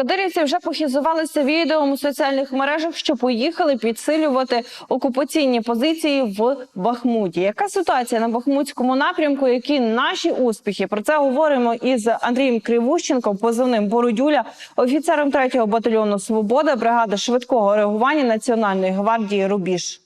Кадирівці вже похизувалися відео у соціальних мережах, що поїхали підсилювати окупаційні позиції в Бахмуті. Яка ситуація на Бахмутському напрямку? Які наші успіхи? Про це говоримо із Андрієм Кривущенком, позивним Бородюля, офіцером 3-го батальйону Свобода, бригади швидкого реагування Національної гвардії Рубіж.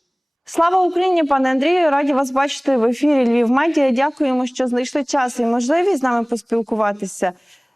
Слава Україні, пане Андрію! Раді вас бачити в ефірі Львів Медіа. Дякуємо, що знайшли час і можливість з нами поспілкуватися.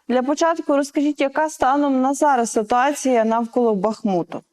Для початку розкажіть, яка станом на зараз ситуація навколо Бахмуту?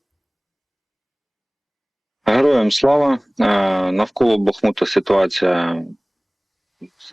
Героям слава. Е, Навколо Бахмута ситуація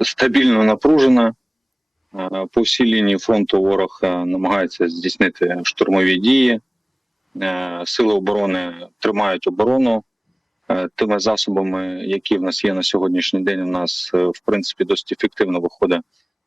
стабільно напружена. Е, По всій лінії фронту ворог е, намагається здійснити штурмові дії. Сили оборони тримають оборону тими засобами, які в нас є на сьогоднішній день. У нас в принципі досить ефективно виходить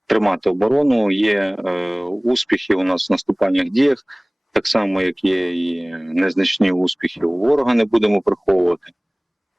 тримати оборону. Є е, успіхи у нас в наступальних діях, так само як є і незначні успіхи у ворога, не будемо приховувати.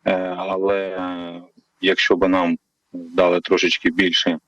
Е, Але якщо б нам дали трошечки більше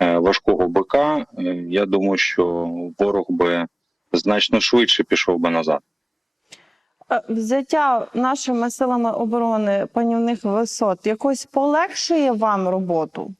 е, важкого БК, е, я думаю, що ворог би значно швидше пішов би назад. Е, Взяття нашими силами оборони панівних висот якось полегшує вам роботу?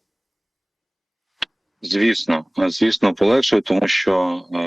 Звісно, звісно, полегшує, тому що е,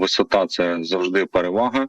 висота це завжди перевага.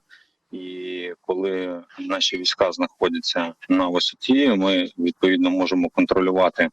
І коли наші війська знаходяться на висоті, ми відповідно можемо контролювати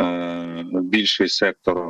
е, більший сектор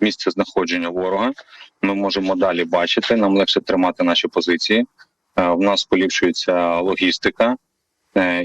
місця знаходження ворога. Ми можемо далі бачити, нам легше тримати наші позиції. Е, в нас поліпшується логістика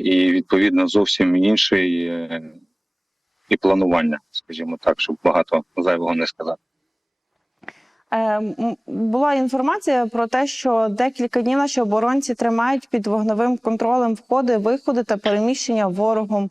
і відповідно зовсім інший і планування, скажімо так, щоб багато зайвого не сказати. Е, Була інформація про те, що декілька днів наші оборонці тримають під вогневим контролем входи, виходи та переміщення ворогом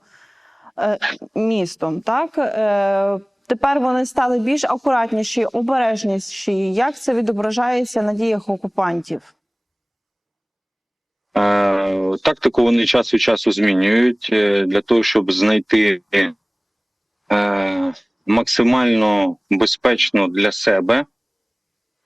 е, містом. Так Е, тепер вони стали більш акуратніші, обережніші. Як це відображається на діях окупантів? Тактику вони час від часу змінюють для того, щоб знайти е, максимально безпечно для себе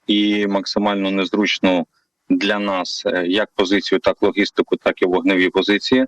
і максимально незручну для нас е, як позицію, так логістику, так і вогневі позиції.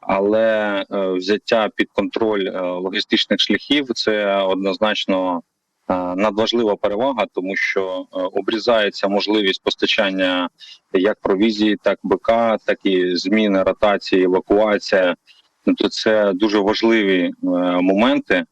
Але е, взяття під контроль е, логістичних шляхів це однозначно е, надважлива перевага, тому що е, обрізається можливість постачання як провізії, так БК, так і зміни, ротації, евакуація. Тобто це дуже важливі е, моменти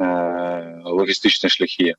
е, логістичні шляхи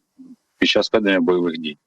під час ведення бойових дій.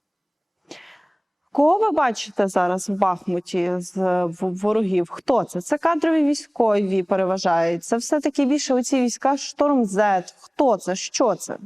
Кого ви бачите зараз в Бахмуті з ворогів? Хто це? Це кадрові військові переважають. Це все таки більше оці війська Шторм З. Хто це? Що це?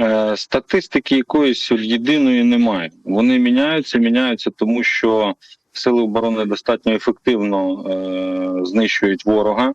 Е, Статистики якоїсь єдиної немає. Вони міняються, міняються, тому що сили оборони достатньо ефективно е, знищують ворога,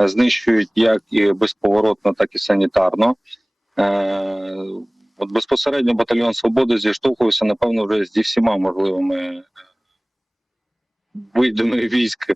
е, знищують як і безповоротно, так і санітарно. Е, от безпосередньо батальйон свободи зіштовхувався, напевно, вже зі всіма можливими е, видами військ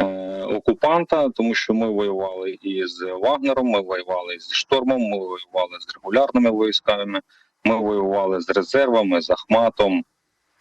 е, окупанта, тому що ми воювали і з Вагнером, ми воювали з штормом, ми воювали з регулярними військами, ми воювали з резервами, з Ахматом,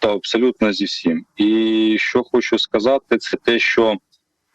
та абсолютно зі всім. І що хочу сказати, це те, що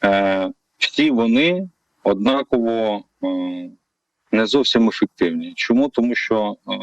е, всі вони однаково е, не зовсім ефективні. Чому? Тому що е,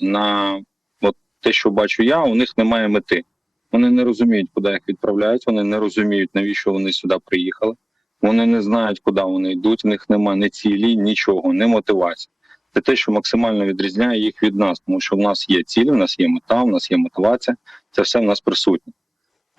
на от те, що бачу я, у них немає мети. Вони не розуміють, куди їх відправляють. Вони не розуміють, навіщо вони сюди приїхали. Вони не знають, куди вони йдуть. В них немає ні цілі, нічого, ні мотивації. Це те, що максимально відрізняє їх від нас, тому що в нас є цілі, в нас є мета, в нас є мотивація. Це все в нас присутнє.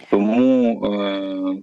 Тому е-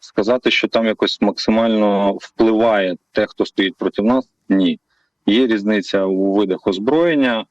сказати, що там якось максимально впливає те, хто стоїть проти нас, ні. Є різниця у видах озброєння,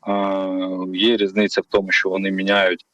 є різниця в тому, що вони міняють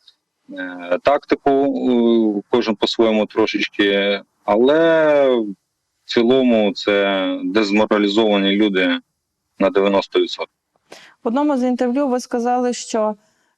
е, тактику, е, кожен по-своєму трошечки, але в цілому це дезморалізовані люди на 90%. В одному з інтерв'ю ви сказали, що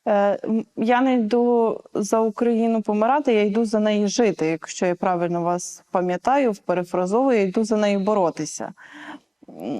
е, я не йду за Україну помирати, я йду за неї жити. Якщо я правильно вас пам'ятаю, перефразовую, я йду за нею боротися.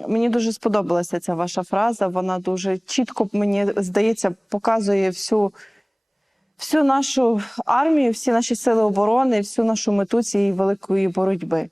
Мені дуже сподобалася ця ваша фраза. Вона дуже чітко, мені здається, показує всю, всю нашу армію, всі наші сили оборони, всю нашу мету цієї великої боротьби.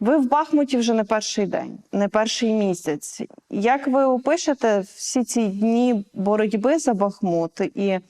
Ви в Бахмуті вже не перший день, не перший місяць. Як ви опишете всі ці дні боротьби за Бахмут? І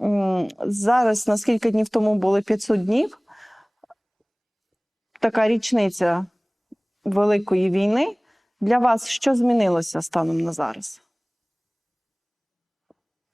м, зараз, наскільки днів тому були 500 днів, така річниця Великої війни. Для вас що змінилося станом на зараз?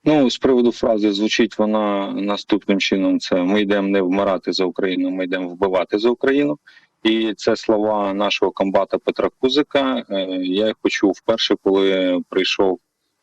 Ну, з приводу фрази звучить вона наступним чином: це ми йдемо не вмирати за Україну, ми йдемо вбивати за Україну. І це слова нашого комбата Петра Кузика. Е, Я їх почув вперше, коли прийшов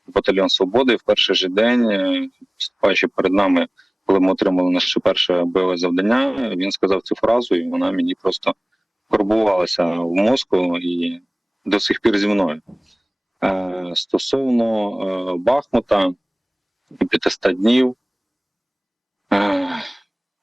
батальйон свободи в перший же день, е, вступаючи перед нами, коли ми отримали наше перше бойове завдання. Він сказав цю фразу, і вона мені просто карбувалася в мозку і до сих пір зі мною. Е, Стосовно Бахмута і 500 днів.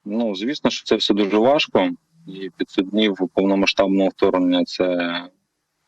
Ну, звісно, що це все дуже важко. І 500 днів повномасштабного вторгнення це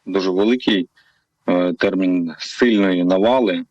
дуже великий е, термін сильної навали.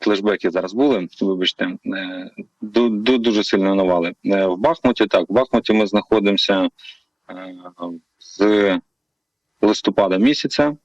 Флешбеки зараз були, вибачте, е, ду- дуже сильно навали. Е, В Бахмуті так, в Бахмуті ми знаходимося з листопада місяця.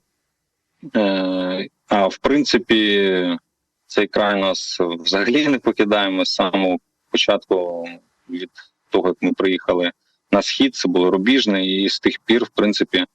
А в принципі, цей край нас взагалі не покидаємо з самого початку від того, як ми приїхали на схід. Це було рубіжне, і з тих пір, в принципі,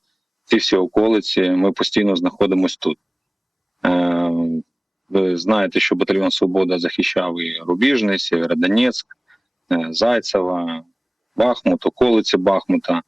ці всі околиці ми постійно знаходимося тут. Е, Ви знаєте, що батальйон Свобода захищав і Рубіжний, Сєвєродонецьк, е, Зайцева, Бахмут, околиці Бахмута.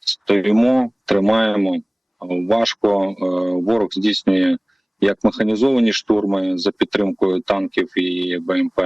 Стоїмо, тримаємо важко. Е, Ворог здійснює як механізовані штурми за підтримкою танків і БМП,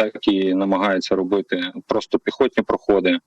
так і намагається робити просто піхотні проходи. Е,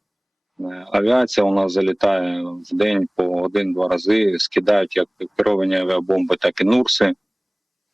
Авіація у нас залітає в день по один-два рази, скидають як керовані авіабомби, так і нурси.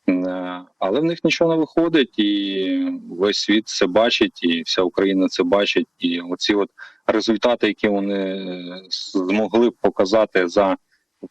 Е, Але в них нічого не виходить, і весь світ це бачить, і вся Україна це бачить. І оці от результати, які вони е, змогли показати за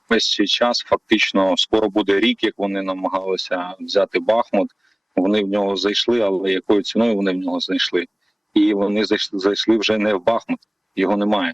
весь цей час, фактично скоро буде рік, як вони намагалися взяти Бахмут. Вони в нього зайшли, але якою ціною вони в нього зайшли? І вони зайшли, вже не в Бахмут, його немає.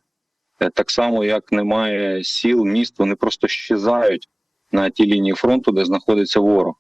Е, Так само, як немає сіл, міст, вони просто щезають на тій лінії фронту, де знаходиться ворог.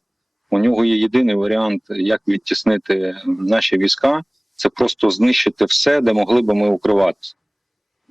У нього є єдиний варіант, як відтіснити наші війська, це просто знищити все, де могли би ми укриватися.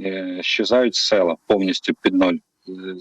Е, Щезають села повністю під ноль, Е,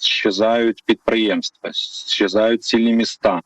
щезають підприємства, щезають цілі міста.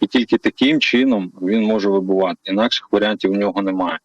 І тільки таким чином він може вибувати. Інакших варіантів у нього немає.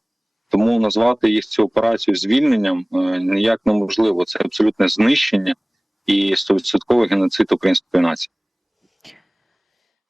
Тому назвати їх цю операцію звільненням е, ніяк неможливо. Це абсолютне знищення і 100% геноцид української нації.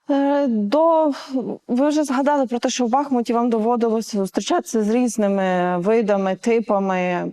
Е, До ви вже згадали про те, що в Бахмуті вам доводилося зустрічатися з різними видами, типами.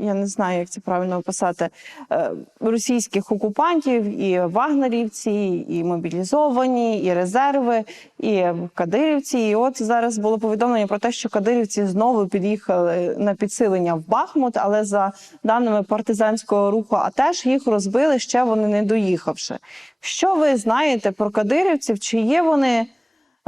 Я не знаю, як це правильно описати. е, Російських окупантів, і вагнерівці, і мобілізовані, і резерви, і кадирівці. І от зараз було повідомлення про те, що кадирівці знову під'їхали на підсилення в Бахмут, але за даними партизанського руху, а теж їх розбили ще вони не доїхавши. Що ви знаєте про кадирівців? Чи є вони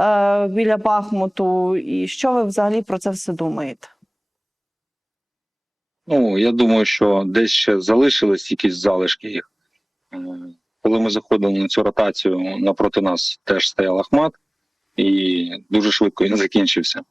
е, біля Бахмуту? І що ви взагалі про це все думаєте? Ну, я думаю, що десь ще залишились якісь залишки їх. Е, Коли ми заходили на цю ротацію, напроти нас теж стояв Ахмат, і дуже швидко він закінчився.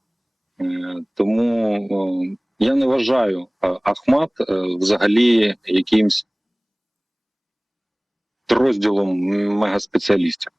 Е, Тому я не вважаю е, Ахмат взагалі якимсь розділом мегаспеціалістів.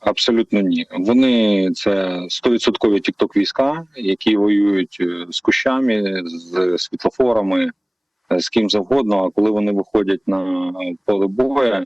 Абсолютно ні. Вони це 100% тікток війська, які воюють е, з кущами, з світлофорами, е, з ким завгодно. А коли вони виходять на поле бою,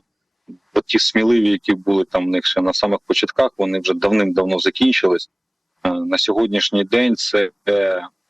то ті сміливі, які були там в них ще на самих початках, вони вже давним-давно закінчились. Е, На сьогоднішній день це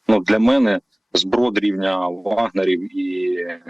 ну, для мене зброд рівня Вагнерів і е,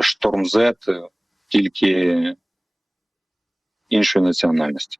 Шторм Зет, тільки іншої національності.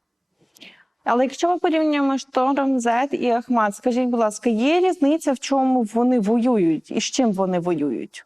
Але якщо ми порівнюємо Шторм Зет і Ахмат, скажіть, будь ласка, є різниця в чому вони воюють і з чим вони воюють?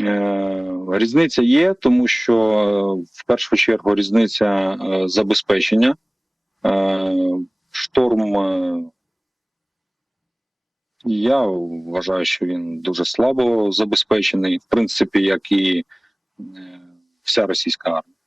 Е, Різниця є, тому що е, в першу чергу різниця е, забезпечення Шторм. Я вважаю, що він дуже слабо забезпечений, в принципі, як і вся російська армія.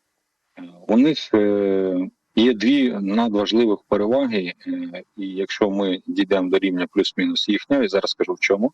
У них е, є дві надважливих переваги, е, і якщо ми дійдемо до рівня плюс-мінус їхнього, і зараз скажу в чому,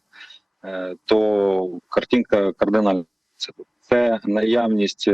е, то картинка кардинальна. Це, наявність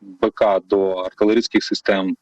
БК до артилерійських систем,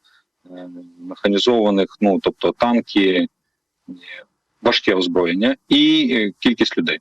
механізованих, ну тобто танки, важке озброєння і кількість людей.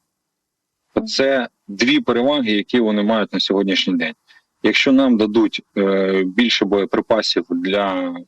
Це дві переваги, які вони мають на сьогоднішній день. Якщо нам дадуть е, більше боєприпасів для е,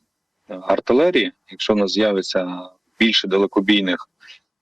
артилерії, якщо у нас з'явиться більше далекобійних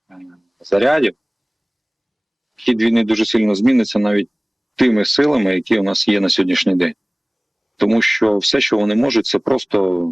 е, зарядів, хід війни дуже сильно зміниться навіть тими силами, які у нас є на сьогоднішній день. Тому що все, що вони можуть, це просто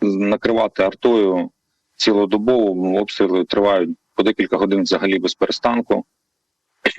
накривати артою цілодобово, обстріли тривають по декілька годин взагалі без перестанку.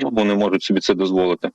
Вони можуть собі це дозволити.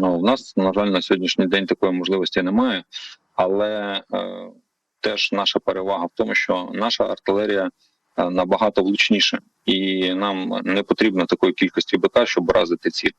Ну, у нас, на жаль, на сьогоднішній день такої можливості немає, але е, теж наша перевага в тому, що наша артилерія е, набагато влучніша, і нам не потрібно такої кількості БК, щоб разити ціль.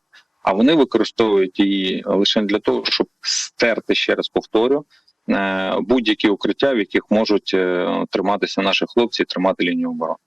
А вони використовують її лише для того, щоб стерти, ще раз повторю, е, будь-які укриття, в яких можуть е, триматися наші хлопці, тримати лінію оборони.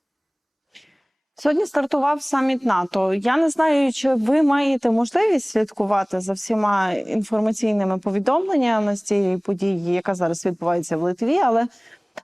Сьогодні стартував саміт НАТО. Я не знаю, чи ви маєте можливість слідкувати за всіма інформаційними повідомленнями з цієї події, яка зараз відбувається в Литві, але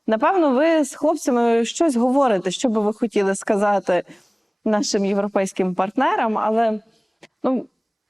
напевно ви з хлопцями щось говорите, що би ви хотіли сказати нашим європейським партнерам. Але ну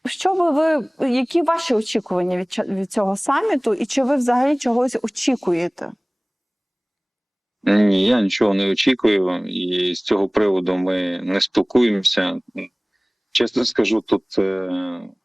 що би ви, які ваші очікування від, від цього саміту, і чи ви взагалі чогось очікуєте? Ні, я нічого не очікую, і з цього приводу ми не спілкуємося. Чесно скажу, тут е,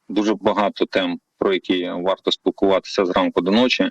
дуже багато тем, про які варто спілкуватися зранку до ночі,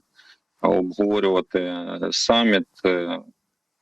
обговорювати саміт е,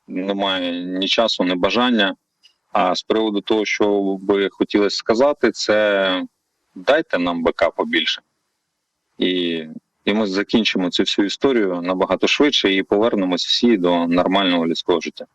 немає ні часу, ні бажання. А з приводу того, що би хотілося сказати, це дайте нам БК побільше. І і ми закінчимо цю всю історію набагато швидше і повернемось всі до нормального людського життя.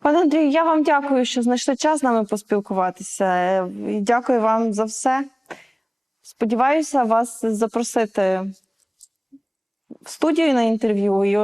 Пане Андрію, я вам дякую, що знайшли час з нами поспілкуватися. І Дякую вам за все. Сподіваюся вас запросити в студію на інтерв'ю і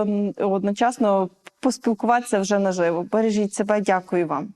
одночасно поспілкуватися вже наживо. Бережіть себе, дякую вам.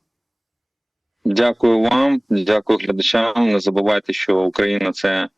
Дякую вам, дякую глядачам. Не забувайте, що Україна це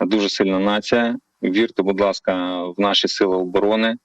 дуже сильна нація. Вірте, будь ласка, в наші сили оборони.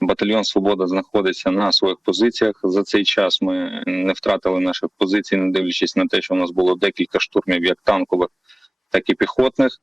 Батальйон Свобода знаходиться на своїх позиціях. За цей час ми не втратили наших позицій, не дивлячись на те, що у нас було декілька штурмів, як танкових, так і піхотних.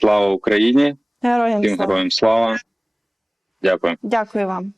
Слава Україні! Героям Всім слава. героям слава! Дякую. Дякую вам.